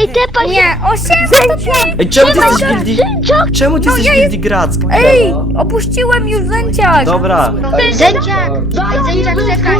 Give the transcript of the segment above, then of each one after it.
Ej, tepa się! Nie, o siema to ty! Ej, czemu ty jesteś Zęciak? Zęciak! Czemu ty jesteś gildii Gracka? Ej, opuściłem już zęciak! Dobra. Zęciak! Zęciak, czekaj!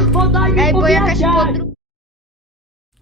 Ej, bo jakaś podróż...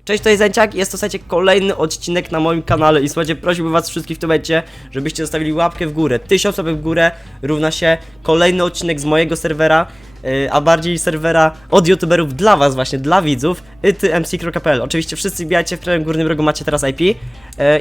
Cześć, to jest Zęciak i jest to słuchajcie kolejny odcinek na moim kanale i słuchajcie, prosiłbym was wszystkich w tym momencie, żebyście zostawili łapkę w górę. Tysiąc łapek w górę równa się kolejny odcinek z mojego serwera, yy, a bardziej serwera od youtuberów dla was właśnie, dla widzów, itymc.pl. Oczywiście wszyscy wbijajcie w prawym górnym rogu, macie teraz IP yy,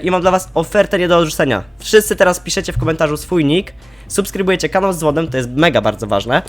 i mam dla was ofertę nie do odrzucenia. Wszyscy teraz piszecie w komentarzu swój nick, subskrybujecie kanał z dzwonem, to jest mega bardzo ważne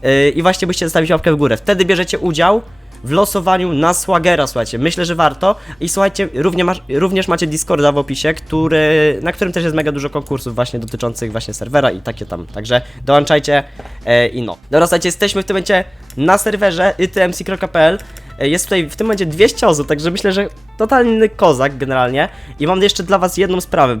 i właśnie byście zostawić łapkę w górę. Wtedy bierzecie udział w losowaniu na Swagera, słuchajcie, myślę, że warto. I słuchajcie, równie masz, również macie Discorda w opisie, który, na którym też jest mega dużo konkursów właśnie dotyczących właśnie serwera i takie tam, także dołączajcie e, i no. Dobra, słuchajcie, jesteśmy w tym momencie na serwerze itmc.pl E, jest tutaj w tym momencie 200 osób, także myślę, że totalny kozak generalnie. I mam jeszcze dla was jedną sprawę,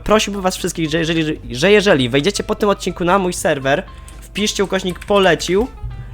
prosiłbym was wszystkich, że jeżeli, że jeżeli wejdziecie po tym odcinku na mój serwer, wpiszcie ukośnik polecił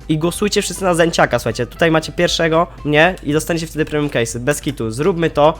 i głosujcie wszyscy na Zęciaka, słuchajcie, tutaj macie pierwszego mnie i dostaniecie wtedy premium case, bez kitu, zróbmy to,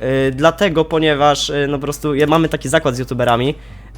yy, dlatego, ponieważ yy, no po prostu ja, mamy taki zakład z youtuberami,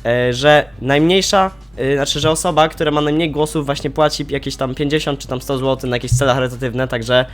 yy, że najmniejsza, yy, znaczy, że osoba, która ma najmniej głosów właśnie płaci jakieś tam 50 czy tam 100 zł na jakieś cele charytatywne, także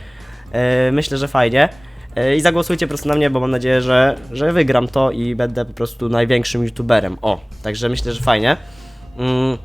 yy, myślę, że fajnie. Yy, I zagłosujcie po prostu na mnie, bo mam nadzieję, że, że wygram to i będę po prostu największym youtuberem. O, także myślę, że fajnie. Mm,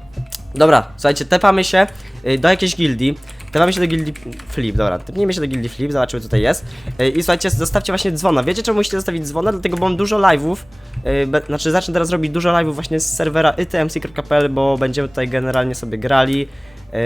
dobra, słuchajcie, tepamy się y, do jakiejś gildii. Tepamy się do gildii Flip, dobra, tepnijmy się do gildii Flip, zobaczymy co tutaj jest. Y, I słuchajcie, zostawcie właśnie dzwona. Wiecie czemu musicie zostawić dzwona? Dlatego, bo mam dużo live'ów. y, Znaczy, zacznę teraz robić dużo live'ów właśnie z serwera itmc.pl, bo będziemy tutaj generalnie sobie grali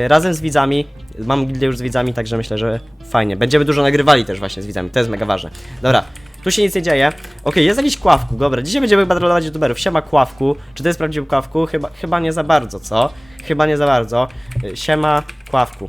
razem z widzami. Mam gildię już z widzami, także myślę, że fajnie. Będziemy dużo nagrywali też właśnie z widzami, to jest mega ważne. Dobra, tu się nic nie dzieje. Okej, jest jakiś kławku, dobra. Dzisiaj będziemy chyba trollować youtuberów. Siema kławku. Czy to jest prawdziwy kławku? Chyba, chyba nie za bardzo, co? Chyba nie za bardzo. Y, Siema kławku.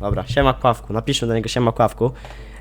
Dobra, siema kławku. Napiszmy do niego siema kławku.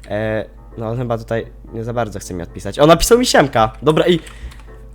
E, no on chyba tutaj nie za bardzo chce mi odpisać. O, napisał mi siemka. Dobra i...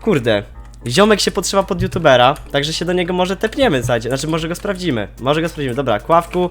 Kurde. Ziomek się potrzeba pod youtubera, także się do niego może tepniemy, słuchajcie. Znaczy, może go sprawdzimy. Może go sprawdzimy. Dobra, kławku.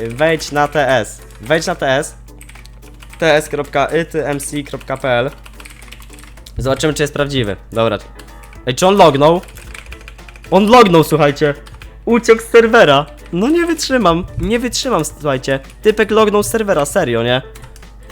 y, Wejdź na TS. Wejdź na TS ts.itmc.pl Zobaczymy, czy jest prawdziwy. Dobra. Ej, czy on lognął? On lognął, słuchajcie. Uciekł z serwera. No nie wytrzymam. Nie wytrzymam, słuchajcie. Typek lognął z serwera, serio, nie?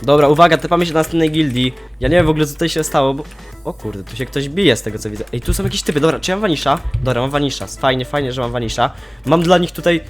Dobra, uwaga, typamy się do następnej gildii. Ja nie wiem w ogóle, co tutaj się stało, bo... O kurde, tu się ktoś bije z tego, co widzę. Ej, tu są jakieś typy. Dobra, czy ja mam wanisza? Dobra, mam wanisza. Fajnie, fajnie, że mam wanisza. Mam dla nich tutaj...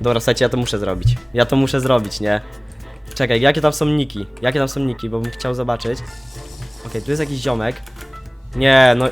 Dobra, słuchajcie, ja to muszę zrobić. Ja to muszę zrobić, nie? Czekaj, jakie tam są niki? Jakie tam są niki, bo bym chciał zobaczyć. Okej, tu jest jakiś ziomek. Nie, no...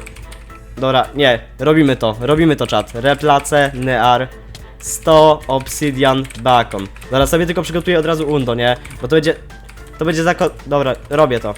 Dobra, nie, robimy to, robimy to czat. Replace, Near, 100, Obsidian, Bacon. Dobra, sobie tylko przygotuję od razu Undo, nie? Bo to będzie... To będzie zako... Dobra, robię to.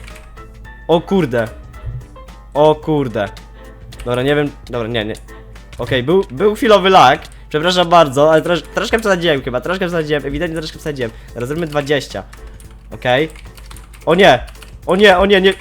O kurde. O kurde. Dobra, nie wiem... Dobra, nie, nie. Okej, był, był chwilowy lag. Przepraszam bardzo, ale trosz, troszkę przesadziłem chyba, troszkę przesadziłem, ewidentnie troszkę przesadziłem. Teraz zrobimy 20. Okej. O nie! O nie, o nie, nie!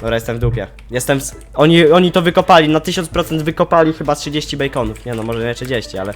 Dobra, jestem w dupie. Jestem z... Oni, oni to wykopali, na 1000% wykopali chyba z 30 baconów. Nie no, może nie 30, ale...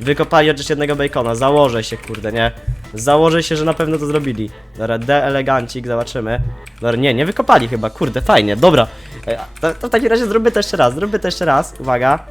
Wykopali chociaż jednego bacona, założę się, kurde, nie? Założę się, że na pewno to zrobili. Dobra, D elegancik, zobaczymy. Dobra, nie, nie wykopali chyba, kurde, fajnie, dobra. E, To, to w takim razie zróbmy to jeszcze raz, zróbmy to jeszcze raz, uwaga.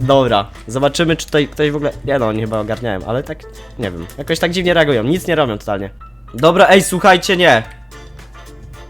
Dobra, zobaczymy czy tutaj ktoś w ogóle... Nie no, oni chyba ogarniałem, ale tak, nie wiem, jakoś tak dziwnie reagują, nic nie robią totalnie. Dobra, ej, słuchajcie, nie.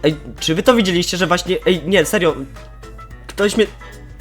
Ej, czy wy to widzieliście, że właśnie, ej, nie, serio, ktoś mnie...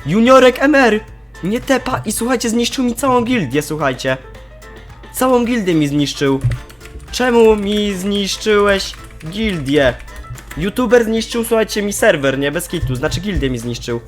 Juniorek MR! Nie tepa i słuchajcie, zniszczył mi całą gildię, słuchajcie. Całą gildię mi zniszczył. Czemu mi zniszczyłeś gildię? YouTuber zniszczył, słuchajcie, mi serwer, nie? Bez kitu, znaczy gildię mi zniszczył.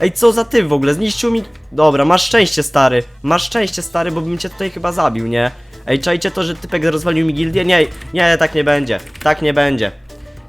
Ej, co za ty w ogóle? Zniszczył mi... Dobra, masz szczęście, stary. Masz szczęście, stary, bo bym cię tutaj chyba zabił, nie? Ej, czajcie to, że typek rozwalił mi gildię? Nie, nie, tak nie będzie. Tak nie będzie.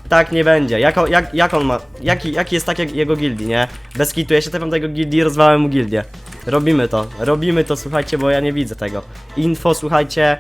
Tak nie będzie. Jak, on- jak, jak on ma... Jaki, jaki jest tak jak jego gildii, nie? Bez kitu, ja się tepam do jego gildii i rozwalałem mu gildię. Robimy to. Robimy to, słuchajcie, bo ja nie widzę tego. Info, słuchajcie...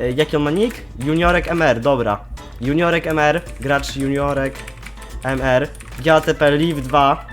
y, Jaki on ma nick? Juniorek MR, dobra. Juniorek MR, gracz Juniorek MR. GATP Live 2.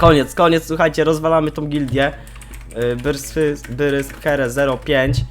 Koniec, koniec, słuchajcie, rozwalamy tą gildię. Byrsy, Byryskerę 05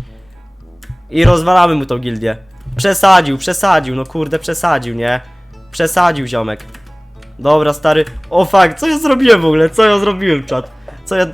i rozwalamy mu tą gildię. Przesadził, przesadził, no kurde, przesadził, nie? Przesadził ziomek. Dobra, stary. O fuck, co ja zrobiłem w ogóle? Co ja zrobiłem, czat? Co ja...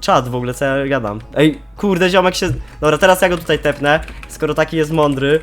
Czat w ogóle, co ja gadam? Ej, kurde, ziomek się... Dobra, teraz ja go tutaj tepnę, skoro taki jest mądry.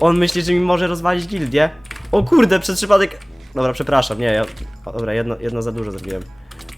On myśli, że mi może rozwalić gildię. O kurde, przez przypadek... Dobra, przepraszam, nie, ja... Dobra, jedno, jedno za dużo zrobiłem.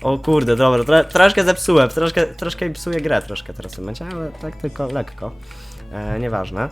O kurde, dobra, tro, troszkę zepsułem, troszkę, troszkę psuję grę troszkę teraz w tym momencie, ale tak tylko lekko. E, nieważne.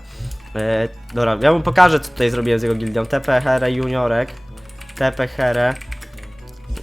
E, dobra, ja mu pokażę co tutaj zrobiłem z jego gildią. TP Here Juniorek. TP Here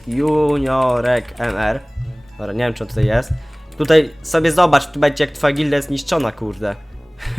Juniorek MR. Dobra, nie wiem czy on tutaj jest. Tutaj sobie zobacz, tu będzie jak twoja gildia jest niszczona, kurde.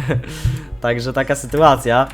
Także taka sytuacja.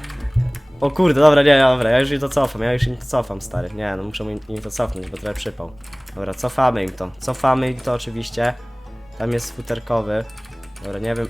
O kurde, dobra, nie, dobra, ja już im to cofam, ja już im to cofam, stary. Nie, no muszę im, im to cofnąć, bo trochę przypał. Dobra, cofamy im to. Cofamy im to oczywiście. Tam jest futerkowy. Dobra, nie wiem.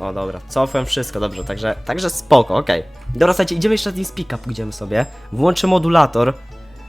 O, dobra, cofłem wszystko, dobrze, także, także spoko, okej. Dobra, słuchajcie, idziemy jeszcze na TeamSpeak'a, pójdziemy sobie. Włączę modulator.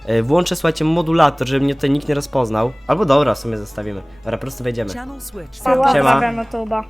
Yy, Włączę, słuchajcie, modulator, żeby mnie tutaj nikt nie rozpoznał. Albo dobra, w sumie zostawimy. Dobra, po prostu wejdziemy. Channel switch. Siema. Pozdrawiam YouTube'a.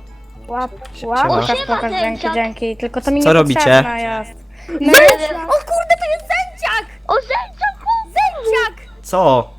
Łap, łap. Siema. Pokaż, pokaż, dzięki, dzięki. Tylko to mi Co nie robicie? potrzebne jest. Nie wiem. O kurde, to jest Zęciak! O, zęciak! Zęciak! Co?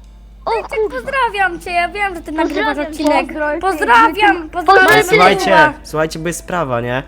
O, Zęciak, pozdrawiam cię, ja wiem, że ty nagrywasz Pozdrawiam odcinek. cię. Pozdrawiam, pozdrawiam. słuchajcie, słuchajcie, bo jest sprawa, nie?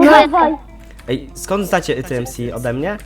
Dawaj. Ej, skąd znacie TMC? Ode mnie?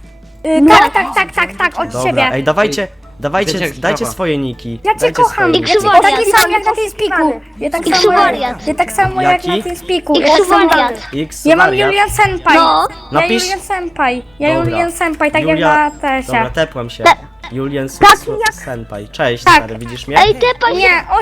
Y, Tak, tak, tak, tak, tak, od Dobra, ciebie. ej, dawajcie, dawajcie, Wiecie, jak dajcie sprawa. swoje niki. Ja cię Dajcie kocham. swoje I niki. krzywo- Taki sam jak na tej spiku. Ja tak samo jak, wariat. ja tak samo jak Jaki? na tej spiku. I Ja, tak samo, wariat. X, ja mam wariat. Julian Senpai. No. Ja Napisz- Julian Senpai. Ja Dobra. Julian Senpai, tak Julia- jak na tesie. Dobra, tepłem się. Julian Tak, Su- jak- Senpai. Cześć, Tak. stary, widzisz mnie? Ej, tepa się! Nie, o!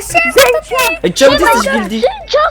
Ej, czemu ty jesteś w gildii?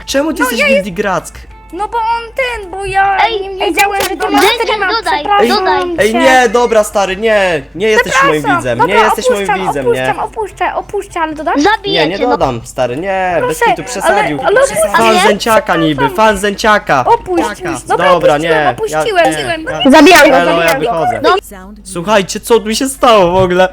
Czemu ty jesteś w gildii Grack? No bo on ten, bo ja Ej, nie ej, wiedziałem, że ty Zęciak, masz streama, dodaj, przepraszam dodaj. Ej, nie, dobra, stary, nie. Nie jesteś moim widzem, Dobra, nie jesteś moim opuszczam, widzem, nie. opuszczam, opuszczę, opuszczę, ale dodasz? Zabiję Nie, nie cię, no. dodam, stary, nie, bez Proszę, kitu przesadził. ale- ale opuść- Fan nie? zęciaka niby, fan zęciaka. Opuść, dobra, Dobra, opuściłem, nie. opuściłem. Ja, nie, ja, Zabijam go, Elo, ja zabijam go. wychodzę. No. Sound Słuchajcie, co tu się stało w ogóle?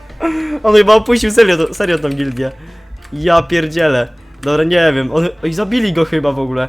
On chyba opuścił serio, serio tą gildię. Ja pierdzielę. Dobra, nie wiem. On, oj, zabili go chyba w ogóle.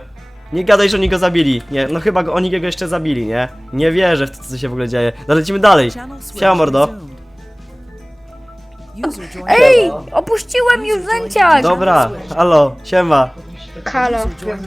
Nie gadaj, że oni go zabili. Nie, no chyba go, oni go jeszcze zabili, nie? Nie wierzę w to, co się w ogóle dzieje. No lecimy dalej. Siema, mordo. Ej, opuściłem już zęciak. Dobra, halo, siema. Halo.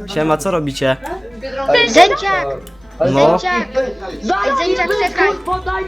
Siema, co robicie? Zęciak! No. Zęciak! Ej, Zęciak, czekaj!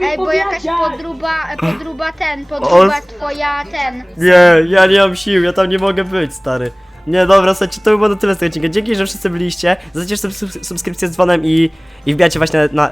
Ej, bo jakaś podruba, e, podruba ten, podruba twoja ten. Nie, ja nie mam sił, ja tam nie mogę być, stary. Nie, dobra, słuchajcie, to by było na tyle z tego odcinka. Dzięki, że wszyscy byliście. Zostawcie sub subskrypcję z dzwonem i, i wbijacie właśnie na,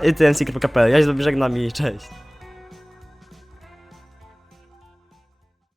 na. Ja się żegnam i cześć.